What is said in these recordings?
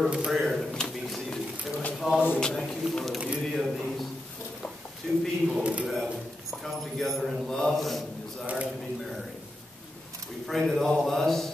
word of prayer that we be seated. Heavenly Father, we thank you for the beauty of these two people who have come together in love and desire to be married. We pray that all of us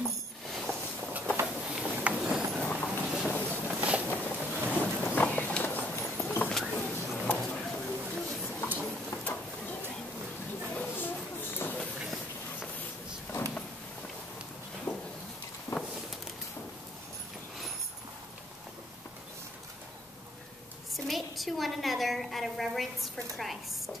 Submit to one another out of reverence for Christ.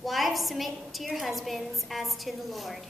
Wives, submit to your husbands as to the Lord.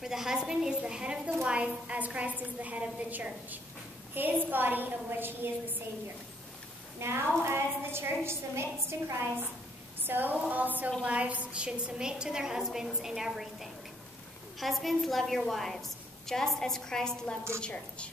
For the husband is the head of the wife, as Christ is the head of the church, his body of which he is the Savior. Now, as the church submits to Christ, so also wives should submit to their husbands in everything. Husbands, love your wives, just as Christ loved the church,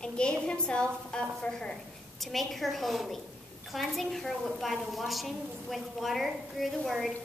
and gave himself up for her, to make her holy, cleansing her by the washing with water through the word,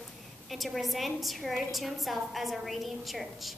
and to present her to himself as a radiant church,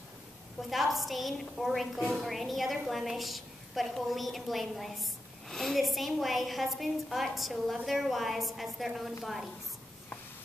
without stain or wrinkle or any other blemish, but holy and blameless. In the same way, husbands ought to love their wives as their own bodies.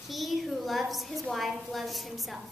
He who loves his wife loves himself.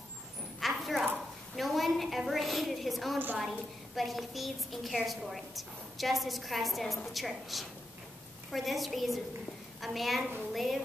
After all, no one ever hated his own body, but he feeds and cares for it, just as Christ does the church. For this reason, a man will live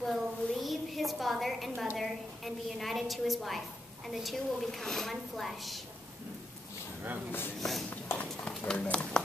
will leave his father and mother and be united to his wife, and the two will become one flesh. Amen. Very nice.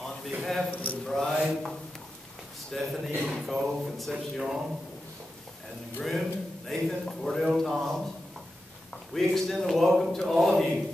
On behalf of the bride, Stephanie Nicole Concepcion, and the groom, Nathan Cordell Toms, we extend a welcome to all of you.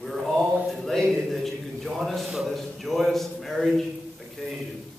We're all elated that you can join us for this joyous marriage occasion.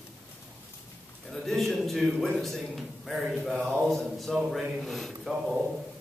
In addition to witnessing marriage vows and celebrating with the couple,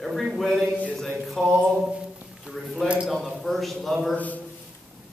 every wedding is a call to reflect on the first lover,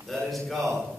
that is God.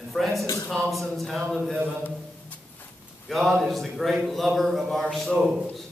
In Francis Thompson's Hound of Heaven, God is the great lover of our souls.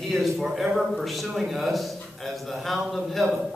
He is forever pursuing us as the hound of heaven.